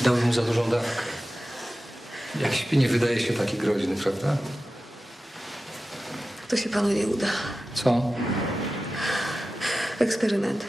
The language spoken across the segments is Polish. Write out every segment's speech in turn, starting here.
Dałem mu za dużą dawkę. Jak śpi, nie wydaje się taki groźny, prawda? To się panu nie uda. Co? Eksperyment.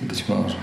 Być może.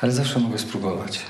Ale zawsze mogę spróbować.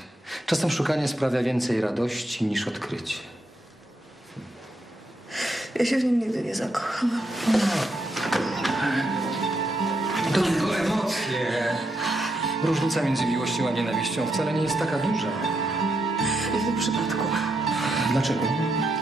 Czasem szukanie sprawia więcej radości niż odkrycie. Ja się w nim nigdy nie zakochałam. To tylko emocje. Różnica między miłością a nienawiścią wcale nie jest taka duża. Nie w tym przypadku. Dlaczego?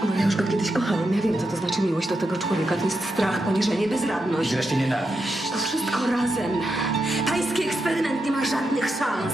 Bo ja już go kiedyś kochałam. Ja wiem, co to znaczy miłość do tego człowieka. To jest strach, poniżenie, bezradność. I wreszcie nienawiść. To wszystko razem. Pański eksperyment nie ma żadnych szans.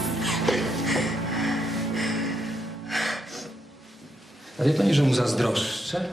A wie pani, że mu zazdroszczę?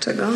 Czego?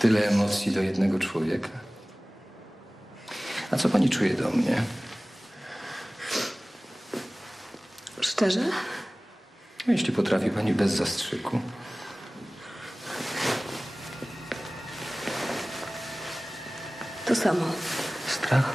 Tyle emocji do jednego człowieka. A co pani czuje do mnie? Szczerze? Jeśli potrafi pani bez zastrzyku. To samo. Strach,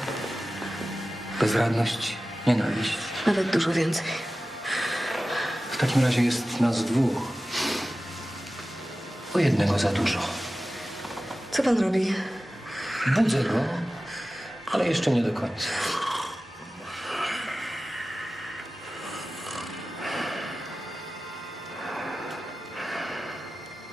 bezradność, nienawiść. Nawet dużo więcej. W takim razie jest nas dwóch. O jednego za dużo. Co pan robi? Budzę go, ale jeszcze nie do końca.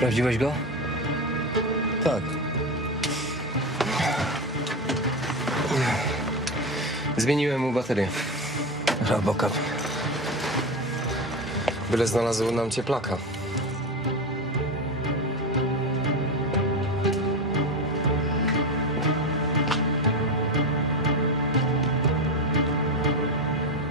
Sprawdziłeś go? Tak. Zmieniłem mu baterię. Robocop. Byle znalazł nam cieplaka.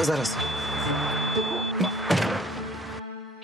Zaraz.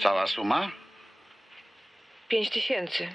Cała suma? Pięć tysięcy.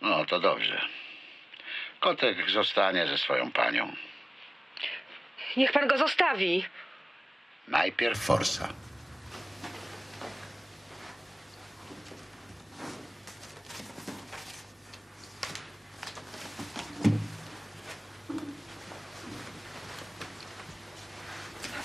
No to dobrze. Kotek zostanie ze swoją panią. Niech pan go zostawi. Najpierw forsa.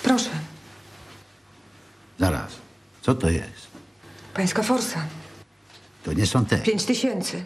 Proszę. Zaraz. Co to jest? Pańska forsa. To nie są te. Pięć tysięcy.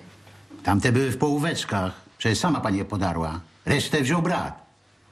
Tamte były w połóweczkach. Przecież sama pani je podarła. Resztę wziął brat.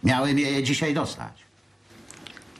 Miałem je dzisiaj dostać.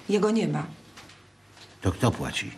Jego nie ma. To kto płaci?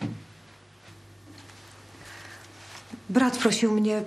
Brat prosił mnie,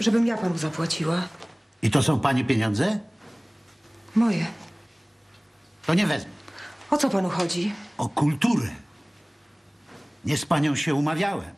żebym ja panu zapłaciła. I to są pani pieniądze? Moje. To nie wezmę. O co panu chodzi? O kulturę. Nie z panią się umawiałem.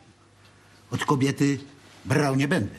Od kobiety brał nie będę.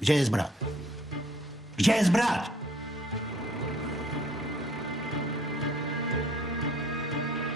Gdzie jest brat? Gdzie jest brat?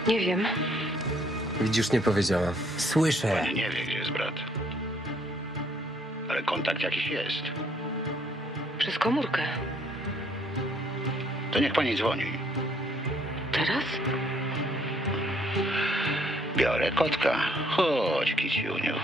Nie wiem. Widzisz, nie powiedziała. Słyszę. Pani nie wie, gdzie jest brat. Ale kontakt jakiś jest. Przez komórkę. To niech pani dzwoni. Teraz? Biorę kotka. Chodź, kiciuniu.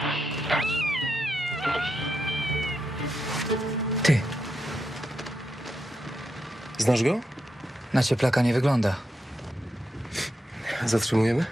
Ty, Znasz go? na cieplaka nie wygląda. Zatrzymujemy?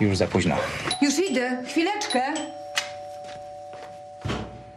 Już za późno. Już idę. Chwileczkę.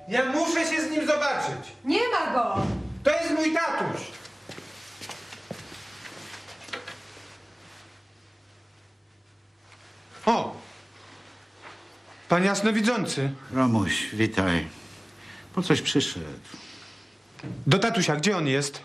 Ja muszę się z nim zobaczyć. Nie ma go. To jest mój tatuś. O! Pan jasnowidzący. Romuś, witaj. Po coś przyszedł. Do tatusia, gdzie on jest?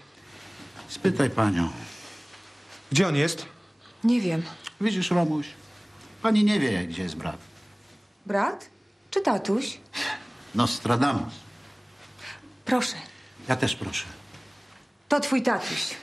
Spytaj panią. Gdzie on jest? Nie wiem. Widzisz, Romuś, pani nie wie, gdzie jest brat. Brat? Czy tatuś? Nostradamus. Proszę. Ja też proszę. To twój tatuś.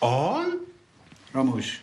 On? Romuś,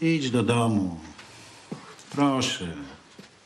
idź do domu. Proszę.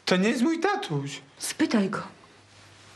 To nie jest mój tatuś. Spytaj go.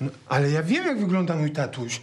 No, ale ja wiem, jak wygląda mój tatuś.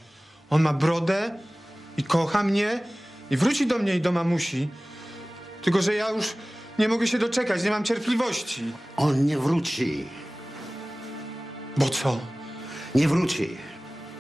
On ma brodę i kocha mnie i wróci do mnie i do mamusi. Tylko, że ja już nie mogę się doczekać, nie mam cierpliwości. On nie wróci. Bo co? Nie wróci.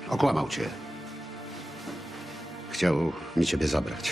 Okłamał cię. Chciał mi ciebie zabrać.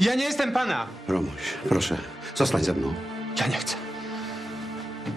Ja nie jestem pana! Romuś, proszę, zostań ze mną. Ja nie chcę.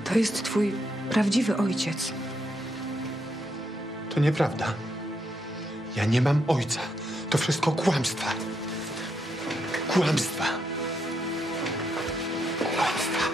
To jest twój prawdziwy ojciec. To nieprawda. Ja nie mam ojca. To wszystko kłamstwa. Kłamstwa. Kłamstwa.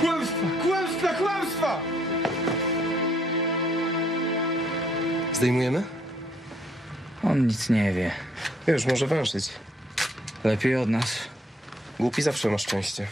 Kłamstwa, kłamstwa, kłamstwa! Zdejmujemy? On nic nie wie. Już, może węszyć. Lepiej od nas. Głupi zawsze ma szczęście.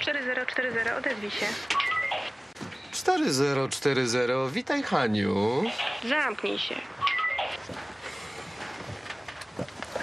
4040, odezwij się. 4040, witaj Haniu. Zamknij się.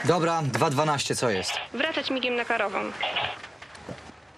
Dobra, 2.12, co jest? Wracać migiem na karową.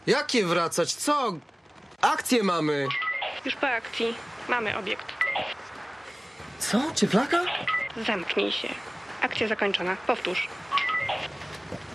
Jakie wracać? Co? Akcję mamy. Już po akcji. Mamy obiekt. Co? Cieplaka? Zamknij się. Akcja zakończona. Powtórz.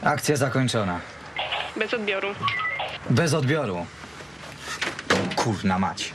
Akcja zakończona. Bez odbioru. Bez odbioru. Kurna mać.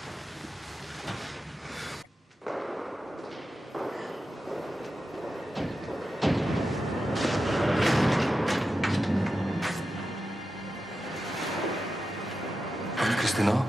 Pani Krystyno?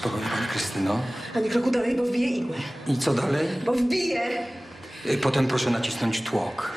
Spokojnie, pani Krystyno. Ani kroku dalej, bo wbiję igłę. I co dalej? Bo wbiję! Y, Potem proszę nacisnąć tłok.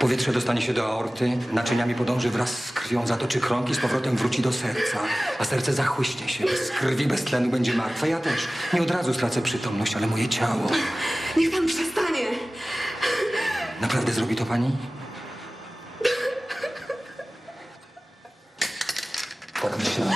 Powietrze dostanie się do aorty, naczyniami podąży wraz z krwią, zatoczy krąg i z powrotem wróci do serca. A serce zachłyśnie się. Bez krwi, bez tlenu będzie martwe. Ja też. Nie od razu stracę przytomność, ale moje ciało. Niech pan przestanie! Naprawdę zrobi to pani? Tak myślałem.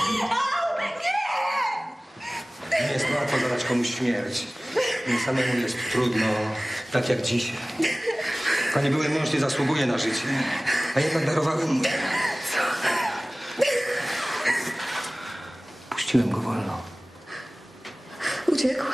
Łatwo zadać komuś śmierć. Mnie samemu jest trudno, tak jak dzisiaj. Pani były mąż nie zasługuje na życie, a jednak darowałem mu. Puściłem go wolno. Uciekł.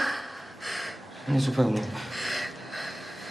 Nie zupełnie.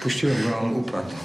Puściłem go, a on upadł.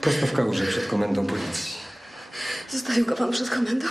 Prosto w kałuży przed komendą policji. Zostawił go pan przed komendą.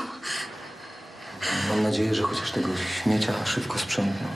Mam nadzieję, że chociaż tego śmiecia szybko sprzątną.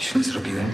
Źle zrobiłem.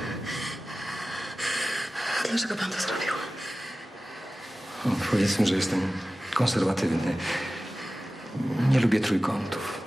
Dlaczego pan to zrobił? O, Powiedzmy, że jestem konserwatywny. Nie lubię trójkątów.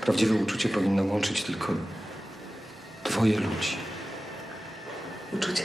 Prawdziwe uczucie powinno łączyć tylko dwoje ludzi. Uczucie.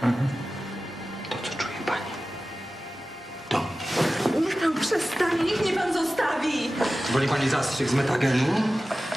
To, Woli pani zastrzyk z metagenu?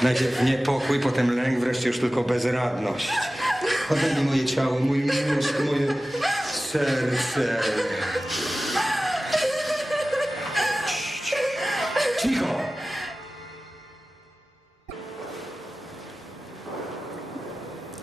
Najpierw niepokój, potem lęk, wreszcie już tylko bezradność. Oddaj mi moje ciało, mój mózg, moje serce. Cicho!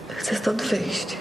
Chcę stąd wyjść.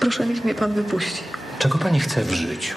Proszę, niech mnie pan wypuści. Czego pani chce w życiu?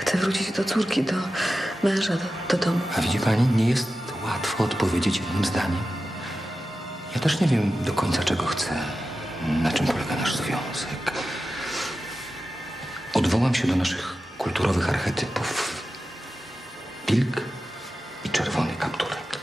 Chcę wrócić do córki, do męża, do, do domu. A widzi pani, nie jest łatwo odpowiedzieć jednym zdaniem. Ja też nie wiem do końca, czego chcę. Na czym polega nasz związek. Odwołam się do naszych kulturowych archetypów. Wilk i czerwony kapturek.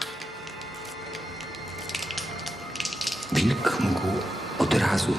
Wilk mógł od razu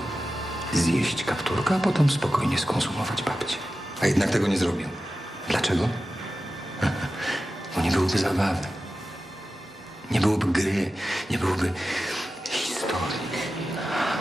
zjeść kapturka, a potem spokojnie skonsumować babcię. A jednak tego nie zrobił. Dlaczego? Bo nie byłoby zabawy. Nie byłoby gry, nie byłoby historii.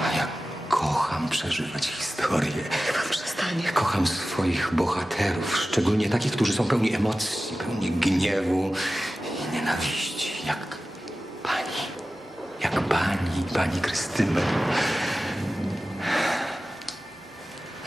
A ja kocham przeżywać historię. Przestanie. Kocham swoich bohaterów, szczególnie takich, którzy są pełni emocji, pełni gniewu i nienawiści, jak pani. Jak pani, pani Krystyna.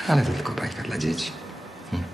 Ale to tylko bajka dla dzieci. Hmm.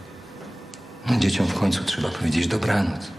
No, dzieciom w końcu trzeba powiedzieć dobranoc.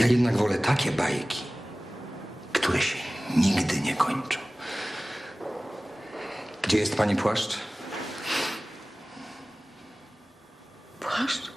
Ja jednak wolę takie bajki, które się nigdy nie kończą. Gdzie jest pani płaszcz? Płaszcz?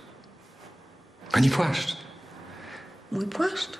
Pani płaszcz. Mój płaszcz?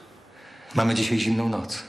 Mamy dzisiaj zimną noc.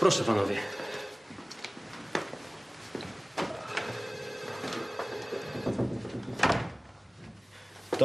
Proszę panowie.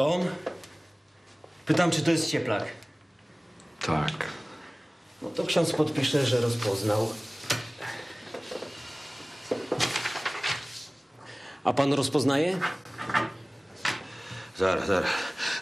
To on? Pytam, czy to jest cieplak. Tak. No to ksiądz podpisze, że rozpoznał. A pan rozpoznaje? Zaraz, zaraz.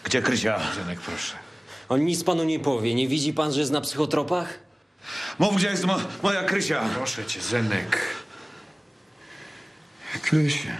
Gdzie Krysia? Zenek, proszę. On nic panu nie powie. Nie widzi pan, że jest na psychotropach? Mów, gdzie jest mo moja Krysia? Proszę cię, Zenek. Krysia.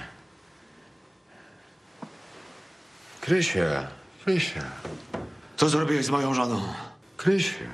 Krysia. Krysia. Co zrobiłeś z moją żoną? Krysia.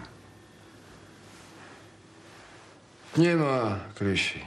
Nie ma Krysi.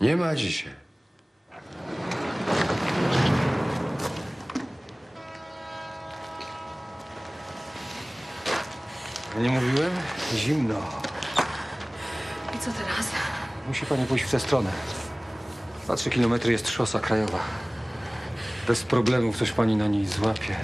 Nie ma dzisiaj. Nie mówiłem? Zimno. I co teraz? Musi pani pójść w tę stronę. Na trzy kilometry jest szosa krajowa. Bez problemów coś pani na niej złapie.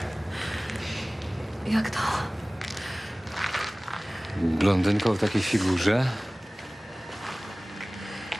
Jak to? Blondynka o takiej figurze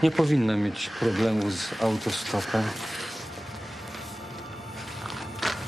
nie powinna mieć problemu z autostopem.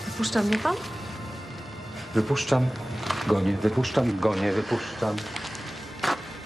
Wypuszcza mnie pan? Wypuszczam, gonię, wypuszczam, gonię, wypuszczam.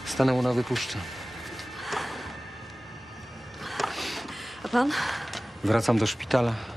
Stanęło na wypuszczam. A pan? Wracam do szpitala.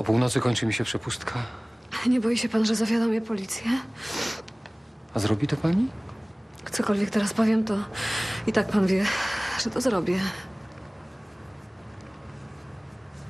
O północy kończy mi się przepustka. Nie boi się pan, że zawiadomię policję? A zrobi to pani? Cokolwiek teraz powiem, to i tak pan wie, że to zrobię.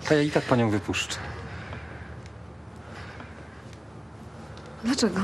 To ja i tak panią wypuszczę. Dlaczego?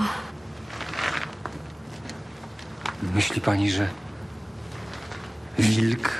Myśli pani, że wilk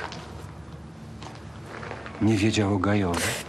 nie wiedział o Gajowie?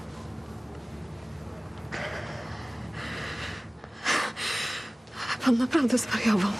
Pan naprawdę zwariował.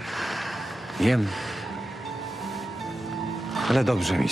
Wiem. Ale dobrze mi.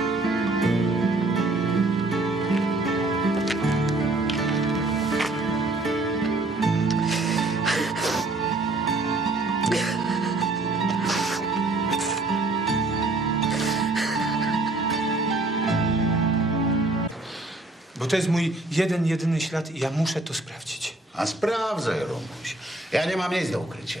Bo to jest mój jeden, jedyny ślad i ja muszę to sprawdzić. A sprawdzaj, Romuś. Ja nie mam miejsc do ukrycia.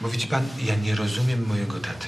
Bo widzi pan, ja nie rozumiem mojego taty.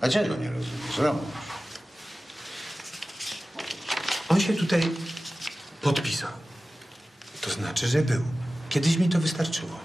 Dlaczego nie rozumiesz, Romuś? On się tutaj podpisał. To znaczy, że był. Kiedyś mi to wystarczyło.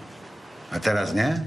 A teraz nie?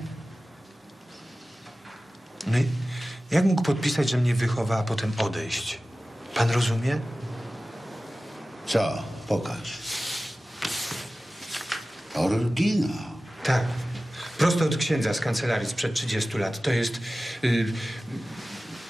No i jak mógł podpisać, że mnie wychowa, a potem odejść? Pan rozumie? Co? Pokaż. Oryginał. Tak. Prosto od księdza z kancelarii sprzed 30 lat. To jest... y,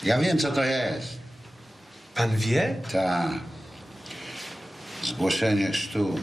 Ja wiem, co to jest. pan wie? Tak. Zgłoszenie chrztu.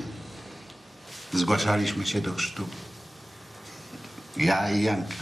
Zgłaszaliśmy się do chrztu. Ja i Janka.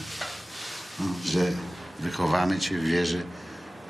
No, że wychowamy cię w wierze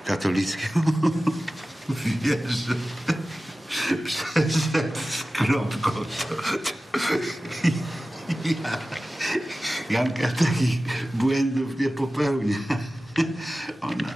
katolickiej. W wierze. Przez z kropką. Ja, Janka takich błędów nie popełnia. Ona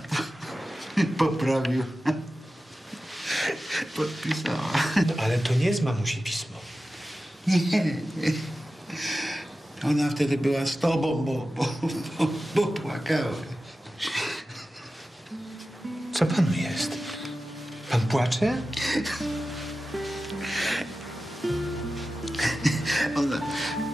poprawiła. Podpisała. Ale to nie jest mamusi pismo. Nie. Ona wtedy była z tobą, bo, bo, bo, bo płakała. Co panu jest? Pan płacze?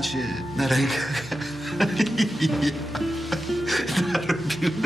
Cię na rękach. Ja narobiłem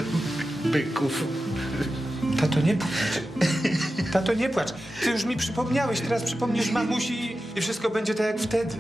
byków. Tato, nie płacz. Tato, nie płacz. Ty już mi przypomniałeś, teraz przypomnisz mamusi i wszystko będzie tak jak wtedy.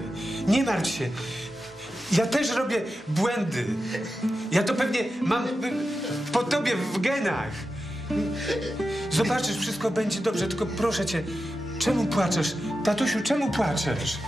Nie martw się. Ja też robię błędy. Ja to pewnie mam po tobie w genach. Zobaczysz, wszystko będzie dobrze, tylko proszę cię, czemu płaczesz? Tatusiu, czemu płaczesz?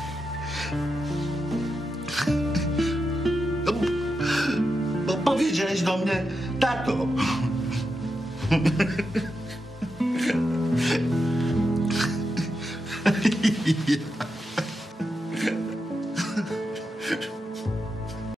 Powiedziałeś do mnie tato.